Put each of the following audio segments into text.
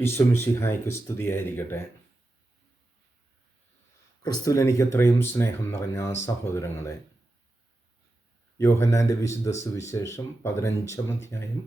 ഈശ്വമിഷിഹായ്ക്ക് സ്തുതിയായിരിക്കട്ടെ. ക്രിസ്തുവിൽ എനിക്ക് അത്രയും സ്നേഹം നിറഞ്ഞ സഹോദരങ്ങളെ യോഹന്നാന്റെ വിശുദ്ധ സുവിശേഷം പതിനഞ്ചാം അധ്യായം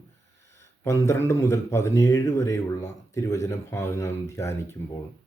പന്ത്രണ്ട് മുതൽ പതിനേഴ് വരെയുള്ള തിരുവചന ഭാഗങ്ങൾ ധ്യാനിക്കുമ്പോൾ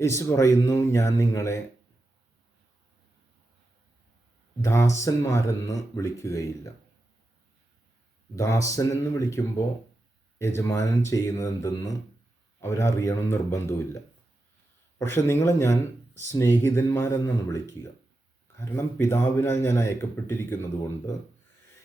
യേശു പറയുന്നു ഞാൻ നിങ്ങളെ ദാസന്മാരെന്ന് വിളിക്കുകയില്ല. ദാസനെന്ന് വിളിക്കുമ്പോൾ യജമാനൻ ചെയ്യുന്നത് എന്തെന്ന് അവരറിയണം നിർബന്ധമില്ല പക്ഷെ നിങ്ങളെ ഞാൻ സ്നേഹിതന്മാരെന്നാണ് വിളിക്കുക. കാരണം പിതാവിനാൽ ഞാൻ അയക്കപ്പെട്ടിരിക്കുന്നത് കൊണ്ട്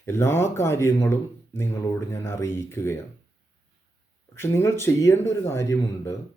എല്ലാ കാര്യങ്ങളും നിങ്ങളോട് ഞാൻ അറിയിക്കുകയാണ്. പക്ഷെ നിങ്ങൾ ചെയ്യേണ്ട ഒരു കാര്യമുണ്ട്.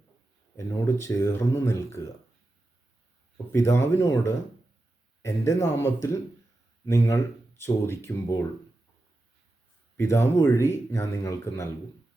എന്നോട് ചേർന്ന് നിൽക്കുക. അപ്പോൾ പിതാവിനോട് എന്റെ നാമത്തിൽ നിങ്ങൾ ചോദിക്കുമ്പോൾ പിതാവ് വഴി ഞാൻ നിങ്ങൾക്ക് നൽകും.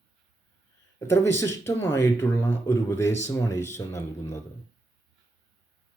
എത്ര വിശിഷ്ടമായിട്ടുള്ള ഒരു ഉപദേശമാണ് ഈശോ നൽകുന്നത്?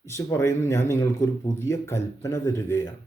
ഈശോ പറയുന്നു ഞാൻ നിങ്ങൾക്കൊരു പുതിയ കൽപ്പന തരികയാണ്.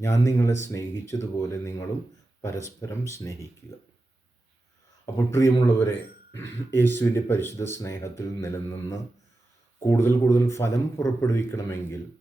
ഞാൻ നിങ്ങളെ സ്നേഹിച്ചതുപോലെ നിങ്ങളും പരസ്പരം സ്നേഹിക്കുക. അപ്പോൾ പ്രിയമുള്ളവരെ യേശുവിന്റെ പരിശുദ്ധ സ്നേഹത്തിൽ നിലനിന്ന് കൂടുതൽ കൂടുതൽ ഫലം പുറപ്പെടുവിക്കണമെങ്കിൽ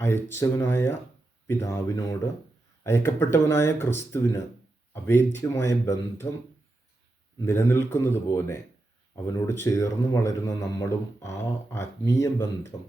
അയച്ചവനായ പിതാവിനോട് അയക്കപ്പെട്ടവനായ ക്രിസ്തുവിന് അവേദ്യമായ ബന്ധം നിലനിൽക്കുന്നത് പോലെ അവനോട് ചേർന്ന് വളരുന്ന നമ്മളും ആ ആത്മീയ ബന്ധം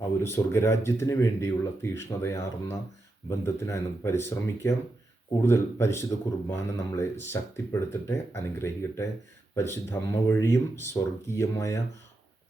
ആ ഒരു സ്വർഗരാജ്യത്തിന് വേണ്ടിയുള്ള തീഷ്ണതയാർന്ന ബന്ധത്തിനായി നമുക്ക് പരിശ്രമിക്കാം. കൂടുതൽ പരിശുദ്ധ കുർബാന നമ്മളെ ശക്തിപ്പെടുത്തട്ടെ അനുഗ്രഹിക്കട്ടെ. പരിശുദ്ധ അമ്മ വഴിയും സ്വർഗീയമായ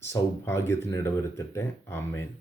സൗഭാഗ്യത്തിന് ഇടവരുത്തട്ടെ. ആമേൻ.